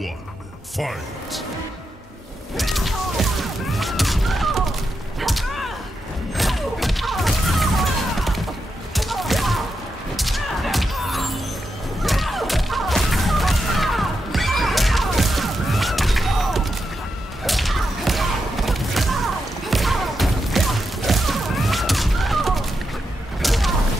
one, fight!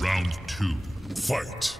Round two, fight!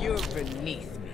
You're beneath me.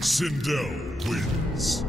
Sindel wins.